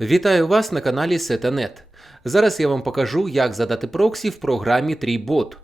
Вітаю вас на каналі Setanet. Зараз я вам покажу, як задати проксі в програмі Tribot.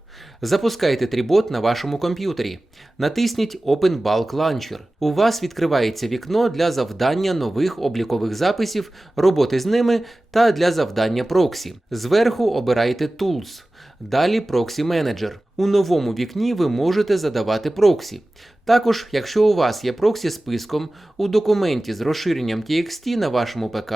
Запускайте Tribot на вашому комп'ютері. Натисніть Open Bulk Launcher. У вас відкривається вікно для завдання нових облікових записів, роботи з ними та для завдання проксі. Зверху обирайте Tools. Далі Proxy Manager. У новому вікні ви можете задавати проксі. Також, якщо у вас є проксі списком, у документі з розширенням TXT на вашому ПК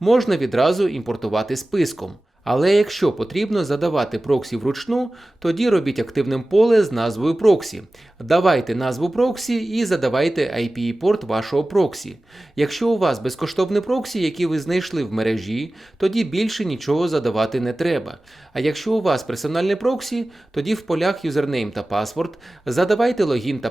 можна відразу імпортувати списком. Але якщо потрібно задавати проксі вручну, тоді робіть активним поле з назвою проксі. Давайте назву проксі і задавайте IP-порт вашого проксі. Якщо у вас безкоштовний проксі, який ви знайшли в мережі, тоді більше нічого задавати не треба. А якщо у вас персональний проксі, тоді в полях юзернейм та паспорт задавайте логін та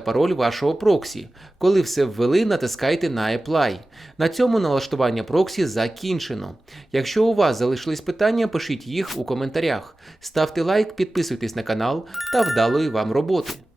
пароль вашого проксі. Коли все ввели, натискайте на Apply. На цьому налаштування проксі закінчено. Якщо у вас залишились питання, пишіть їх у коментарях. Ставте лайк, підписуйтесь на канал та вдалої вам роботи.